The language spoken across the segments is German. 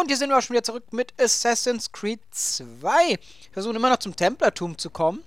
Und hier sind wir auch schon wieder zurück mit Assassin's Creed 2. Wir versuchen immer noch zum Templertum zu kommen.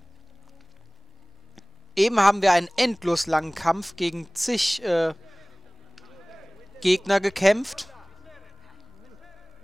Eben haben wir einen endlos langen Kampf gegen zig äh, Gegner gekämpft.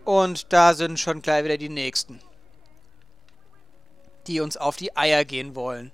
Und da sind schon gleich wieder die nächsten. Die uns auf die Eier gehen wollen.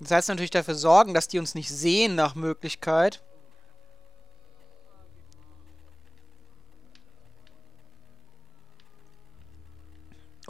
Das heißt natürlich dafür sorgen, dass die uns nicht sehen nach Möglichkeit.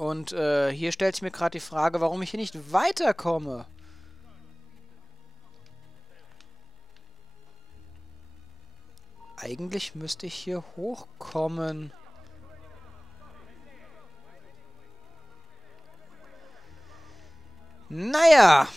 Und äh, hier stellt sich mir gerade die Frage, warum ich hier nicht weiterkomme. Eigentlich müsste ich hier hochkommen. Naja.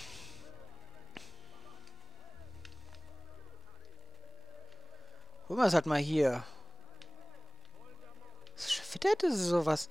Gucken wir es halt mal hier. Wittert ist sowas.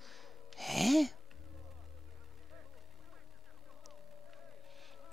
Hä?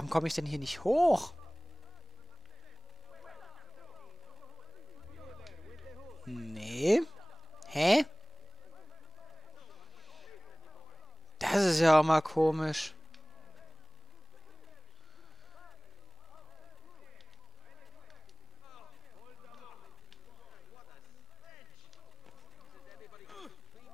Warum komme ich denn hier nicht hoch? Nee. Hä? Das ist ja auch mal komisch.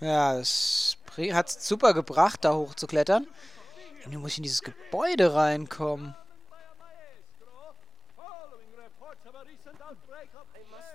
Ja, es hat super gebracht, da hochzuklettern. Und muss ich in dieses Gebäude reinkommen.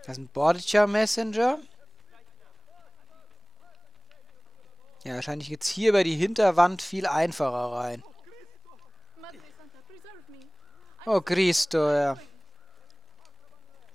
Das ist ein Bordiccia Messenger. Ja, wahrscheinlich geht es hier über die Hinterwand viel einfacher rein. Oh, Christo, ja.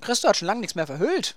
Christo hat schon lange nichts mehr verhüllt.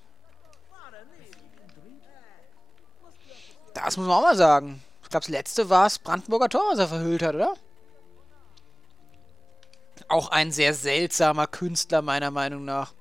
Das muss man auch mal sagen. Ich glaube, das letzte war es Brandenburger Tor, was er verhüllt hat, oder? Auch ein sehr seltsamer Künstler, meiner Meinung nach.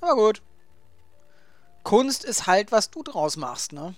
Aber gut. Kunst ist halt, was du draus machst, ne?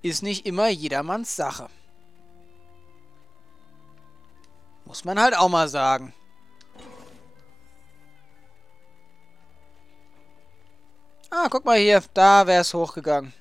Ist nicht immer jedermanns Sache. Muss man halt auch mal sagen. Ah, guck mal hier. Da wäre es hochgegangen.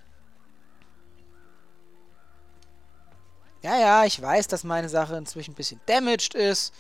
Ja, ja, ich weiß, dass meine Sache inzwischen ein bisschen damaged ist.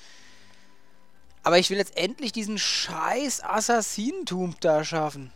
Aber ich will jetzt endlich diesen scheiß Assassinentum da schaffen.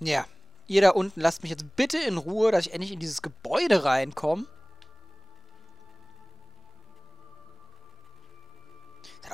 Ja, ihr da unten lasst mich jetzt bitte in Ruhe, dass ich endlich in dieses Gebäude reinkomme.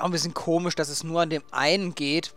auch ein bisschen komisch, dass es nur an dem einen geht.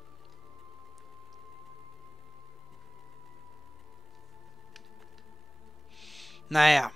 Naja.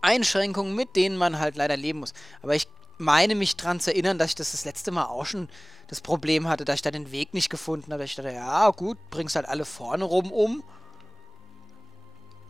Einschränkungen, mit denen man halt leider leben muss. Aber ich meine mich daran zu erinnern, dass ich das das letzte Mal auch schon das Problem hatte, dass ich da den Weg nicht gefunden habe. Ich dachte, ja gut, bringst halt alle vorne rum um.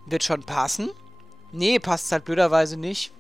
Wird schon passen. Nee, passt halt blöderweise nicht.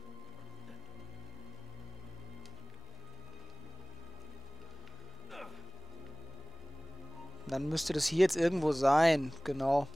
Dann müsste das hier jetzt irgendwo sein. Genau.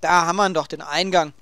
Da haben wir doch den Eingang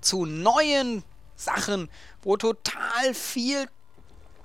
zu neuen Sachen, wo total viel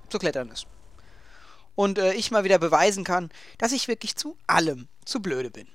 zu klettern ist. Und äh, ich mal wieder beweisen kann, dass ich wirklich zu allem zu blöde bin.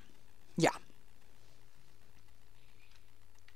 Ja.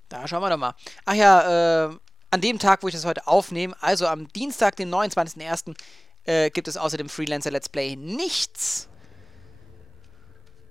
Da schauen wir doch mal. Ach ja, äh, an dem Tag, wo ich das heute aufnehme, also am Dienstag, den 29.01., äh, gibt es außer dem Freelancer Let's Play nichts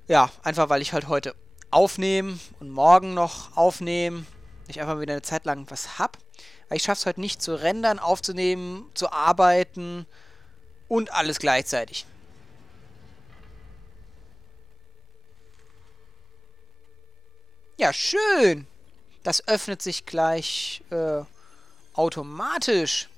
ja, einfach weil ich halt heute aufnehme und morgen noch aufnehme. Ich einfach wieder eine Zeit lang was hab. Weil ich schaffe es heute nicht zu rendern, aufzunehmen, zu arbeiten und alles gleichzeitig. Ja, schön. Das öffnet sich gleich äh, automatisch.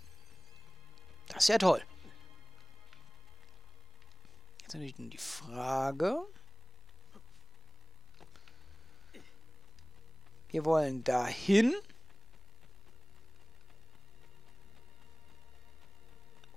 Das ist ja toll. Jetzt natürlich die Frage. Wir wollen dahin.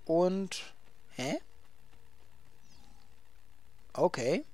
Und... Hä? Okay.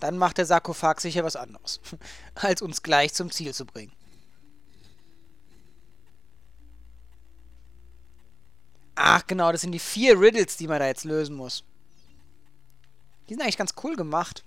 Dann macht der Sarkophag sicher was anderes, als uns gleich zum Ziel zu bringen. Ach genau, das sind die vier Riddles, die man da jetzt lösen muss. Die sind eigentlich ganz cool gemacht.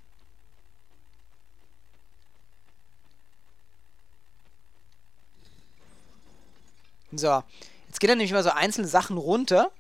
So, jetzt geht dann nämlich mal so einzelne Sachen runter.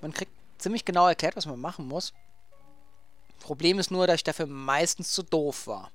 Man kriegt ziemlich genau erklärt, was man machen muss. Problem ist nur, dass ich dafür meistens zu doof war.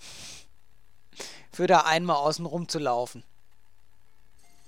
Für da einmal außen rum zu laufen.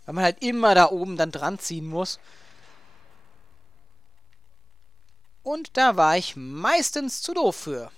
Weil man halt immer da oben dann dran ziehen muss. Und da war ich meistens zu doof für.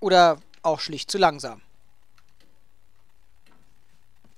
Oder auch schlicht zu langsam.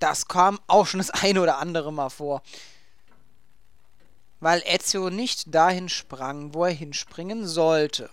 Das kam auch schon das eine oder andere Mal vor. Weil Ezio nicht dahin sprang, wo er hinspringen sollte.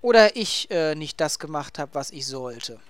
Oder ich äh, nicht das gemacht habe, was ich sollte.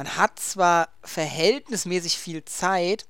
Man hat zwar verhältnismäßig viel Zeit,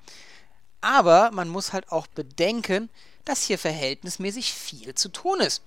aber man muss halt auch bedenken, dass hier verhältnismäßig viel zu tun ist.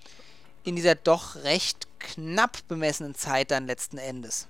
In dieser doch recht knapp bemessenen Zeit dann letzten Endes.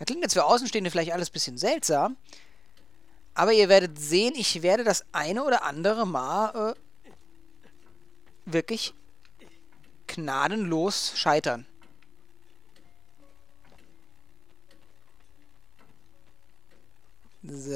Das klingt jetzt für Außenstehende vielleicht alles ein bisschen seltsam, aber ihr werdet sehen, ich werde das eine oder andere Mal äh, wirklich gnadenlos scheitern. So.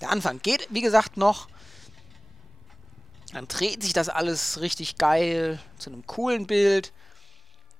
Der Anfang geht, wie gesagt, noch. Dann dreht sich das alles richtig geil zu einem coolen Bild.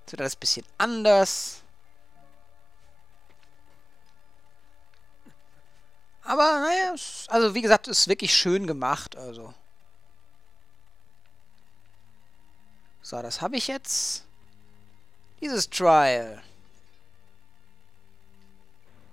Jetzt wird das ein bisschen anders. Aber naja, also wie gesagt, ist wirklich schön gemacht. Also. So, das habe ich jetzt. Dieses Trial.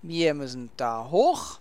Wir müssen da hoch.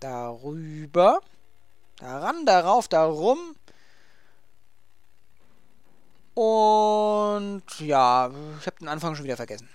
Darüber. Daran, darauf, darum. Und ja, ich habe den Anfang schon wieder vergessen.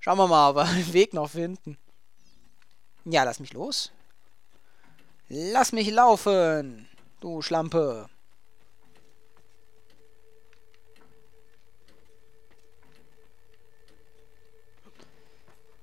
Schauen wir mal, ob wir den Weg noch finden. Ja, lass mich los. Lass mich laufen. Du Schlampe.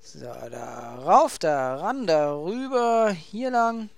So, da rauf, da ran, da rüber, hier lang.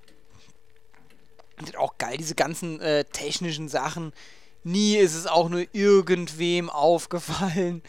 Und auch geil, diese ganzen äh, technischen Sachen. Nie ist es auch nur irgendwem aufgefallen.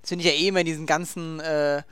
Das finde ich ja eh immer in diesen ganzen, äh,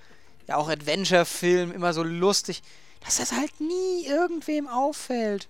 ja auch Adventure-Filmen immer so lustig dass das halt nie irgendwem auffällt.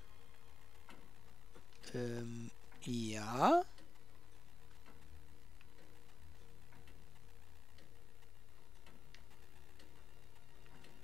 Ähm, ja.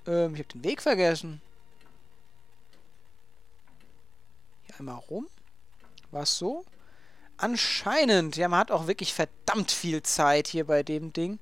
Ähm, ich habe den Weg vergessen. Hier einmal rum. Was so? Anscheinend. Ja, man hat auch wirklich verdammt viel Zeit hier bei dem Ding.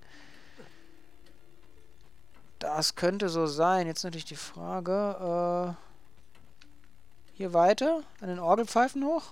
Das könnte so sein. Jetzt natürlich die Frage, äh, hier weiter, an den Orgelpfeifen hoch.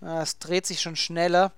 Ah, es dreht sich schon schneller.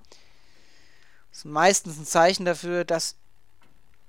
Das ist meistens ein Zeichen dafür, dass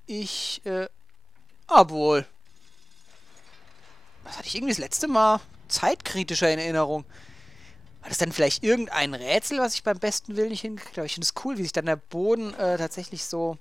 ich, äh, obwohl. Was hatte ich irgendwie das letzte Mal zeitkritischer in Erinnerung? War das dann vielleicht irgendein Rätsel, was ich beim besten Willen nicht hingekriegt habe? Ich finde es cool, wie sich dann der Boden äh, tatsächlich so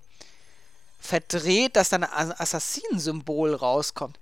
verdreht, dass dann ein Assassinensymbol rauskommt.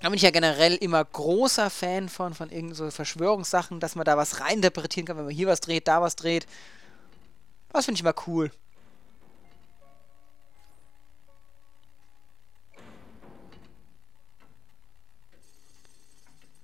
Da bin ich ja generell immer großer Fan von, von irgendeinen so Verschwörungssachen, dass man da was reininterpretieren kann, wenn man hier was dreht, da was dreht. Das finde ich immer cool.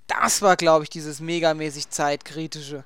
Das war, glaube ich, dieses megamäßig zeitkritische.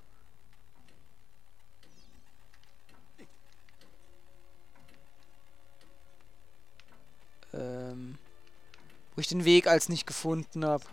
Ich den Weg als nicht gefunden habe.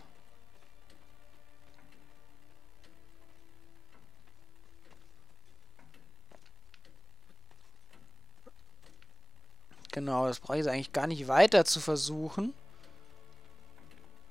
Genau, das brauche ich jetzt eigentlich gar nicht weiter zu versuchen.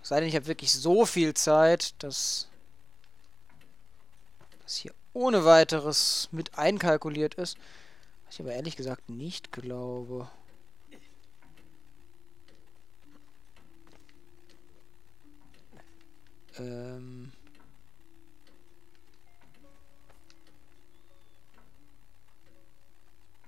Sei denn, ich habe wirklich so viel Zeit, dass das hier ohne weiteres mit einkalkuliert ist. Was ich aber ehrlich gesagt nicht glaube. Ähm...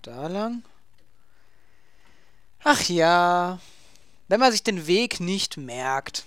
Da lang? Ach ja. Wenn man sich den Weg nicht merkt,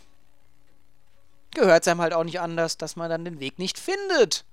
gehört es einem halt auch nicht anders, dass man dann den Weg nicht findet.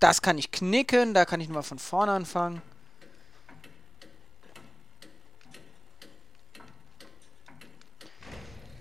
Das kann ich knicken. Da kann ich nochmal von vorne anfangen.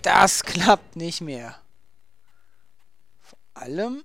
Das klappt nicht mehr. Vor allem...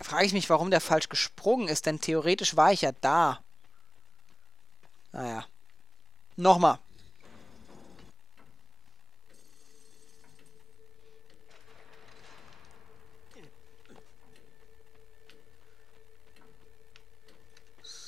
Frage ich mich, warum der falsch gesprungen ist, denn theoretisch war ich ja da. Naja. Nochmal.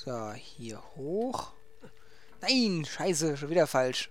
So, hier hoch. Nein, scheiße, schon wieder falsch.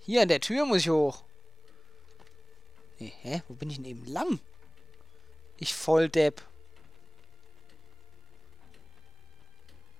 Hier an der Tür muss ich hoch. Nee, hä? Wo bin ich denn eben lang? Ich Volldepp.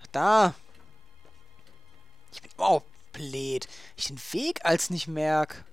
Ach, da. Ich bin oh, blöd. Ich den Weg als nicht merk.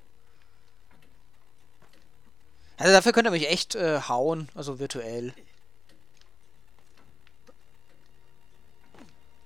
Also dafür könnt ihr mich echt äh, hauen. Also virtuell.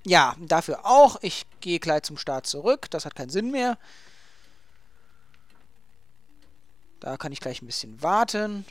Ja, dafür auch. Ich gehe gleich zum Start zurück. Das hat keinen Sinn mehr. Da kann ich gleich ein bisschen warten.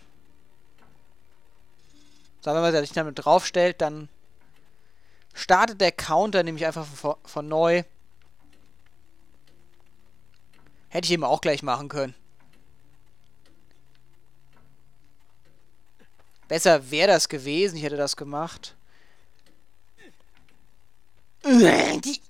So, wenn man sich damit draufstellt, dann startet der Counter nämlich einfach von, von neu. Hätte ich eben auch gleich machen können. Besser wäre das gewesen, ich hätte das gemacht. Die,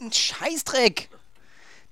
ein Scheißdreck.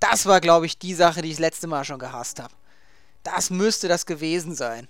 Das war, glaube ich, die Sache, die ich das letzte Mal schon gehasst habe. Das müsste das gewesen sein.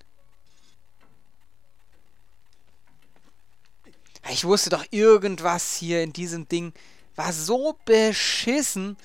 Ich wusste doch, irgendwas hier in diesem Ding war so beschissen,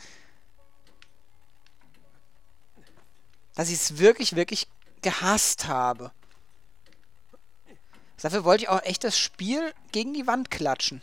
dass ich es wirklich, wirklich gehasst habe. Dafür wollte ich auch echt das Spiel gegen die Wand klatschen.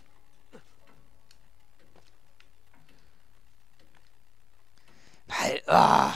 Weil, oh,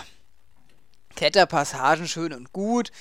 Kletterpassagen schön und gut,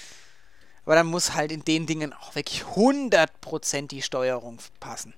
aber dann muss halt in den Dingen auch wirklich 100% die Steuerung passen.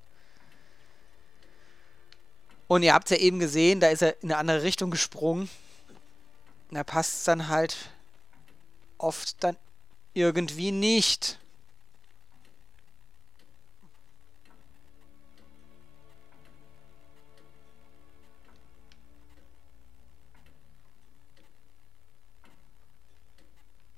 Und ihr habt es ja eben gesehen, da ist er in eine andere Richtung gesprungen. Da passt es dann halt oft dann irgendwie nicht.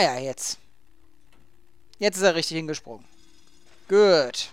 Ah ja, jetzt. Jetzt ist er richtig hingesprungen. Gut.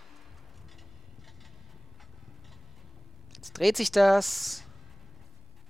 Jetzt dreht sich das.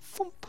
Fump.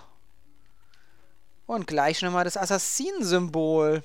Und gleich nochmal das Assassinensymbol.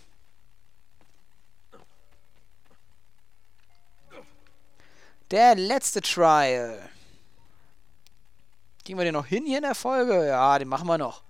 Der letzte Trial. Gehen wir den noch hin hier in der Folge? Ja, den machen wir noch.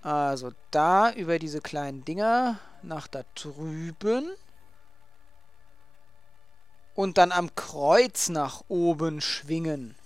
Also da über diese kleinen Dinger nach da drüben. Und dann am Kreuz nach oben schwingen.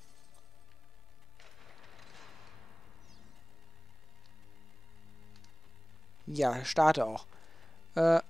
Ja, starte auch. Äh,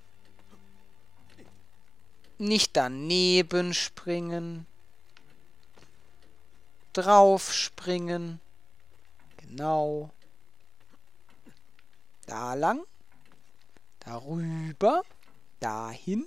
nicht daneben springen. Drauf springen. Genau. Da lang. Darüber. Dahin.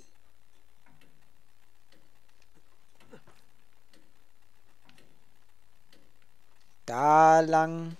Da lang.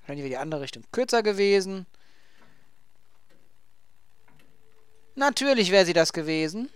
Wahrscheinlich wäre die andere Richtung kürzer gewesen. Natürlich wäre sie das gewesen.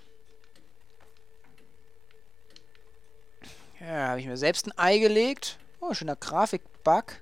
Ja, habe ich mir selbst ein Ei gelegt. Oh, schöner Grafikbug.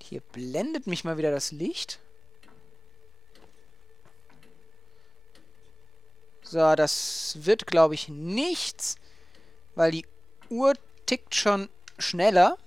Hier blendet mich mal wieder das Licht. So, das wird, glaube ich, nichts, weil die Uhr tickt schon schneller.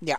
Ja,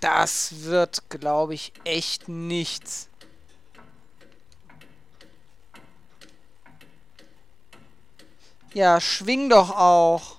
das wird, glaube ich, echt nichts. Ja, schwing doch auch.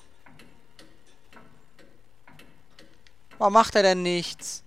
Warum macht er denn nichts?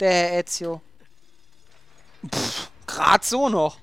Der Herr Ezio. Pff, grad so noch.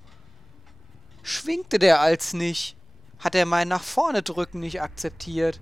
Schwingte der als nicht. Hat er mein nach vorne drücken nicht akzeptiert.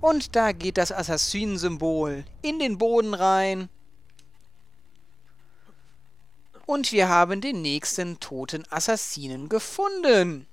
Und da geht das Assassinensymbol in den Boden rein. Und wir haben den nächsten toten Assassinen gefunden.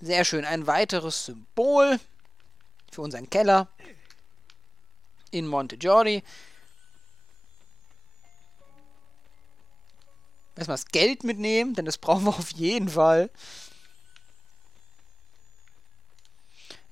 Sehr schön, ein weiteres Symbol für unseren Keller in Monte Giordi. Erstmal das Geld mitnehmen, denn das brauchen wir auf jeden Fall.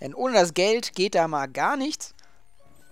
Denn ohne das Geld geht da mal gar nichts.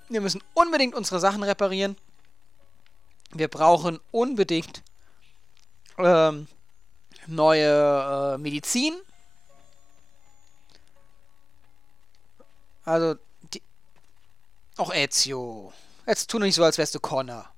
Wir müssen unbedingt unsere Sachen reparieren. Wir brauchen unbedingt ähm, neue äh, Medizin. Also, die... Och, Ezio. Jetzt tu nicht so, als wärst du Connor.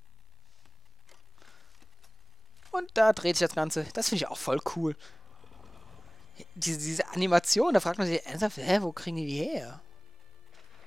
Und da dreht sich das Ganze. Das finde ich auch voll cool. Diese, diese Animation, da fragt man sich ernsthaft, hä, wo kriegen die die her?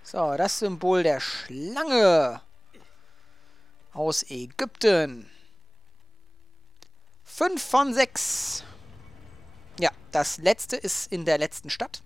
So, das Symbol der Schlange. Aus Ägypten. 5 von 6. Ja, das letzte ist in der letzten Stadt.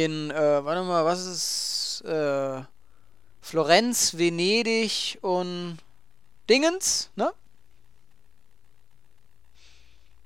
in, äh, warte mal, was ist, äh, Florenz, Venedig und Dingens, ne?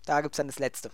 Da gibt es dann das letzte.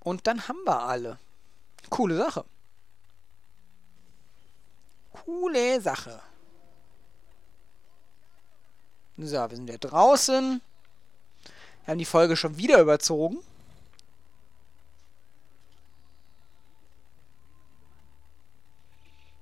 Und dann haben wir alle. Coole Sache. Coole Sache. So, wir sind ja draußen. Wir haben die Folge schon wieder überzogen.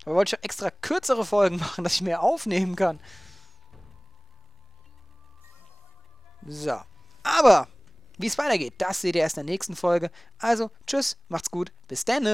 Aber wollte ich extra kürzere Folgen machen, dass ich mehr aufnehmen kann. So. Aber, wie es weitergeht, das seht ihr erst in der nächsten Folge. Also, tschüss, macht's gut, bis dann.